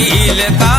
विचारशील का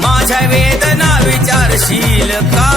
माझ्या वेदना विचारशील का?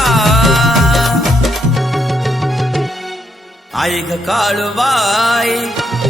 आई ग काळूबाई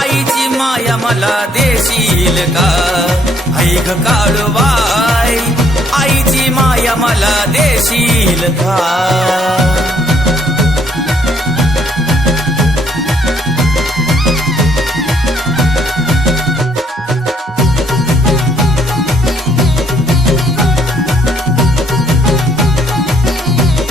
आईची माया मला देशील का? आई ग काळूबाई आईची माया मला देशील का?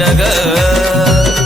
राहील ग.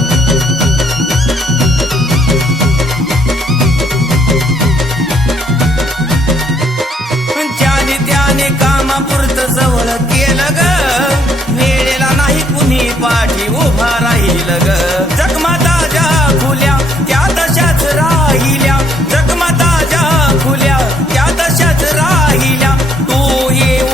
ज्याने त्याने कामापुरत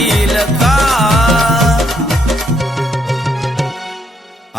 पाशील का?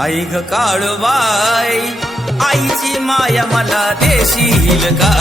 आई ग काळूबाई आईची माया मला देशील का?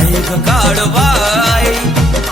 आई ग काळूबाई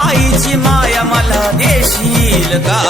आईची माया मला देशील का?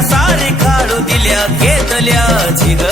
दिल्या सारी काढू दिल्या घेतल्या ग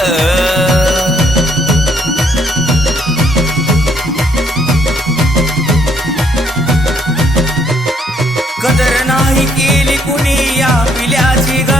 कदर नाही केली कुणी या पिल्या झिग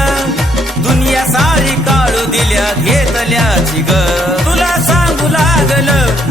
दुनिया सारी काळू दिल्या घेतल्या ग तुला सांगू लागल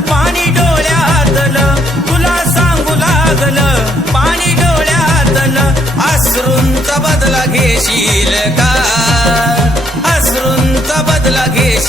पाणी डोळ्यातल. तुला सांगू लागल पाणी डोळ्यातल. अश्रूंचा बदला घेशील का?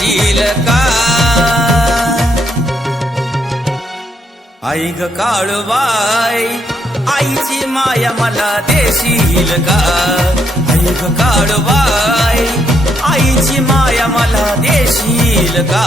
घेशील का? आई ग काळूबाई आईची माया मला देशील का? आई ग काळूबाई आईची माया मला देशील का?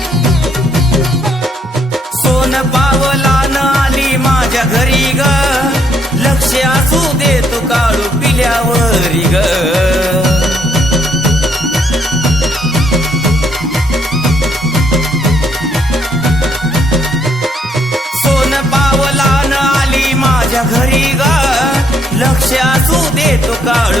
तू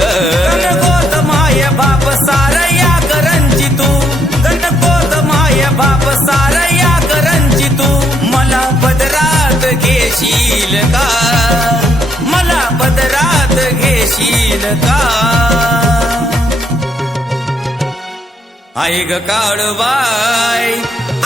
काळू गोत माय बाप सार या करंची तू. गणगोत माय बाप सार या करंची तू. मला पदरात घेशील का? मला पदरात घेशील का? आई ग काळवाय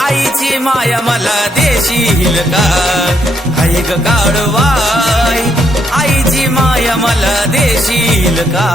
आईची माया मला देशील का? आई ग काळवाय आईची माया मला देशील का?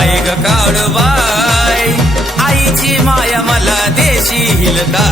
आई ग काळूबाई आईची माया मला देशील का?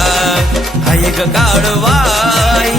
आई ग काळूबाई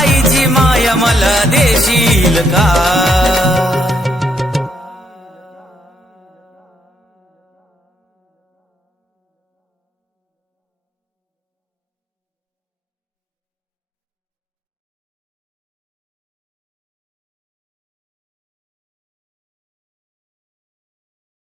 आईची माया मला देशील का?